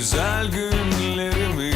güzel günlerimiz.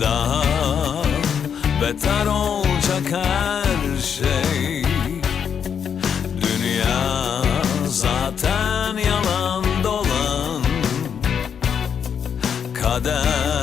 Daha beter olacak her şey. Dünya zaten yalan dolan. Kaderden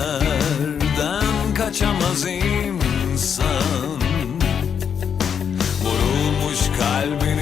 kaçamaz insan. Vurulmuş kalbinin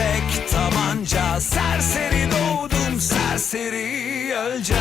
tek tabanca. Serseri doğdum serseri öleceğim.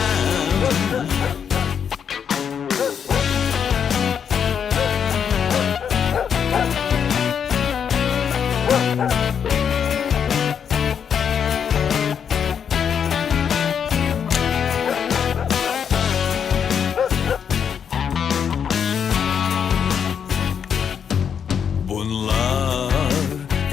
Bunlar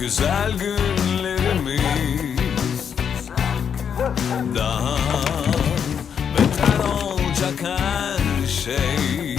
güzel günlerimiz Daha beter olacak her şey.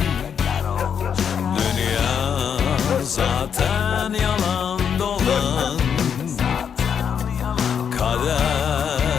Dünya zaten yalan dolan. Kaderden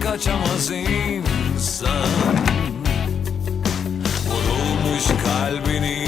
kaçamaz insan. Vurulmuş kalbinin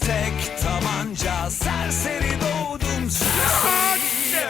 tek tabanca Serseri doğdum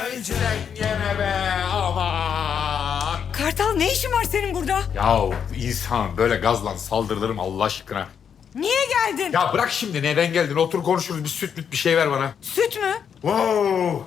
öleceğim Gene be aman. Kartal ne işin var senin burada? Yahu insan böyle gazla saldırılır mı Allah aşkına? Niye geldin? Ya bırak şimdi neden geldin otur konuşuruz bir süt müt bir şey ver bana. Süt mü? Wow.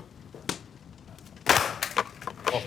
Oh.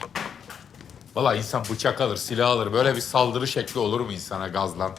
Valla insan bıçak alır, silah alır. Böyle bir saldırı şekli olur mu insana gazlan?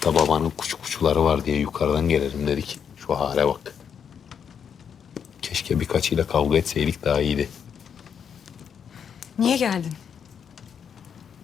Kapıda babanın kuş kuşuları var diye yukarıdan gelelim dedik. Şu hale bak. Keşke birkaçıyla kavga etseydik daha iyiydi. Niye geldin?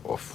Of.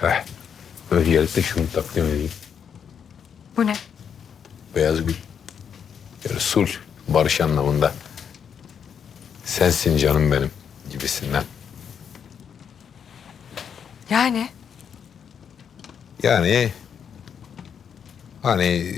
Heh. Öncelikle şunu takdim edeyim. Bu ne? Beyaz gül. Yani sulh, barış anlamında. Sensin canım benim gibisinden. Yani Yani hani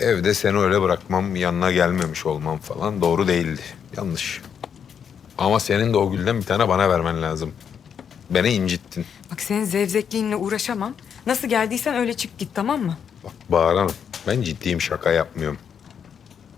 evde seni öyle bırakmam, yanına gelmemiş olmam falan doğru değildi. Yanlış. Ama senin de o gülden bir tane bana vermen lazım. Beni incittin. bak senin zevzekliğinle uğraşamam. Nasıl geldiysen öyle çık git tamam mı? Bak Bahar Hanım, ben ciddiyim şaka yapmıyorum.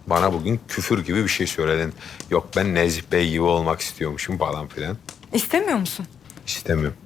Bana bugün küfür gibi bir şey söyledin. Yok ben Nezih Bey gibi olmak istiyormuşum falan filan. İstemiyor musun? İstemiyorum.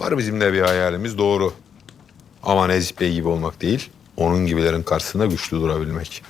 Var bizim de bir hayalimiz doğru. Ama Nezih Bey gibi olmak değil, onun gibilerin karşısında güçlü durabilmek.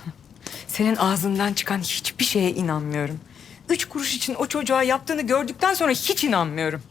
Senin ağzından çıkan hiçbir şeye inanmıyorum. Üç kuruş için o çocuğa yaptığını gördükten sonra hiç inanmıyorum.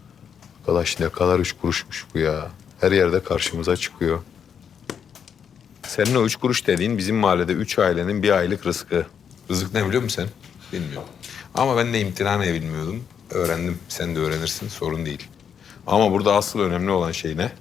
Arkadaş ne kadar üç kuruşmuş bu ya. Her yerde karşımıza çıkıyor. Senin o üç kuruş dediğin bizim mahallede üç ailenin bir aylık rızkı. Rızık ne biliyor musun sen? Bilmiyorum. Ama ben de imtihanı bilmiyordum. Öğrendim. Sen de öğrenirsin. Sorun değil. Ama burada asıl önemli olan şey ne?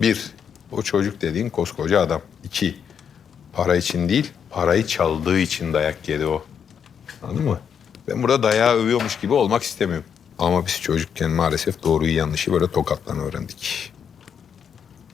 Bir, o çocuk dediğin koskoca adam. İki, para için değil, parayı çaldığı için dayak yedi o. Anladın mı? Ben burada dayağı övüyormuş gibi olmak istemiyorum. Ama biz çocukken maalesef doğruyu yanlışı böyle tokatlan öğrendik.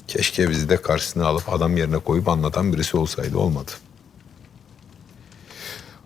Keşke bizi de karşısına alıp adam yerine koyup anlatan birisi olsaydı olmadı.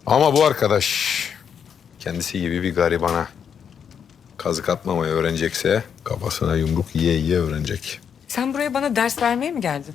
Ama bu arkadaş kendisi gibi bir garibana kazık atmamayı öğrenecekse kafasına yumruk yiye yiye öğrenecek. Sen buraya bana ders vermeye mi geldin?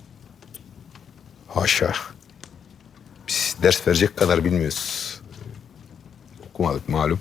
Haşa. Biz ders verecek kadar bilmiyoruz. Okumadık malum.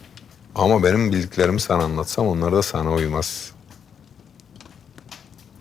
Ama benim bildiklerimi sana anlatsam onlar da sana uymaz.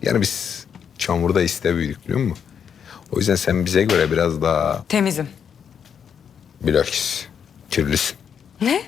Yani biz çamurda iste büyüdük biliyor musun? O yüzden sen bize göre biraz daha Temizim. bilakis kirlisin. Ne?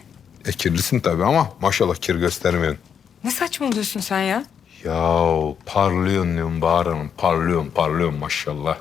E kirlisin tabii ama maşallah kir göstermiyorsun. Ne saçmalıyorsun sen ya? Ya parlıyorsun diyorum Bahar Hanım. Parlıyorsun, parlıyorsun maşallah.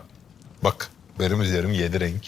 Bak benim üzerim yedi renk.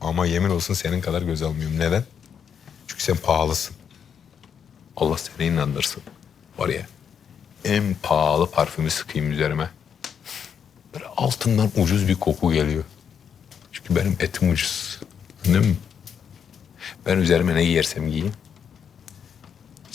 Ama yemin olsun senin kadar göz almıyorum. Neden? Çünkü sen pahalısın. Allah seni inandırsın. Var ya en pahalı parfümü sıkayım üzerime. Böyle altından ucuz bir koku geliyor. Çünkü benim etim ucuz. Anladın mı? Ben üzerime ne giyersem giyeyim.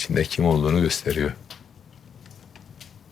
İçinde kim olduğunu gösteriyor.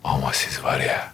Ama siz var ya.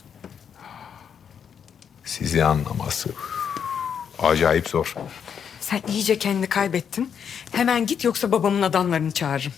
Sizi anlaması acayip zor. Sen iyice kendini kaybettin. Hemen git yoksa babamın adamlarını çağırırım.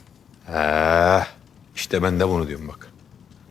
He, işte ben de bunu diyorum bak.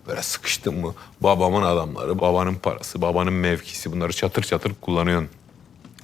Böyle sıkıştın mı babamın adamları, babanın parası, babanın mevkisi bunları çatır çatır kullanıyorsun.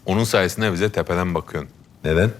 Onun sayesinde bize tepeden bakıyorsun. Neden?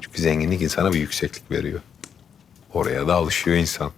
Çünkü zenginlik insana bir yükseklik veriyor. Oraya da alışıyor insan.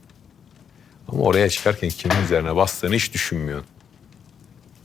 Ama oraya çıkarken kimin üzerine bastığını hiç düşünmüyorsun.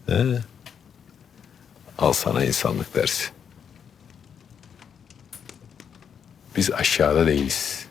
He. Al sana insanlık dersi. Biz aşağıda değiliz.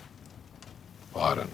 Bağırın.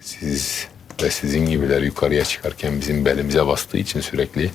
Siz ve sizin gibiler yukarıya çıkarken bizim belimize bastığı için sürekli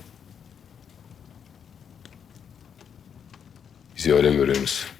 bizi öyle görüyorsunuz.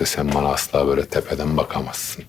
Yoksa sen bana asla böyle tepeden bakamazsın.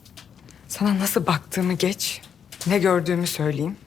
Sana nasıl baktığımı geç, ne gördüğümü söyleyeyim.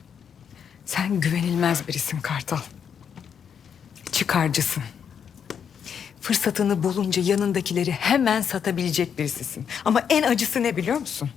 Sen güvenilmez birisin Kartal. Çıkarcısın. Fırsatını bulunca yanındakileri hemen satabilecek birisisin. Ama en acısı ne biliyor musun?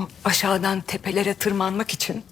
O aşağıdan tepelere tırmanmak için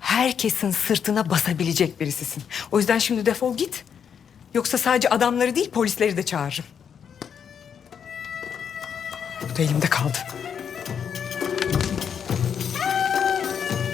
herkesin sırtına basabilecek birisisin. O yüzden şimdi defol git. Yoksa sadece adamları değil polisleri de çağırırım. Elimde kaldı.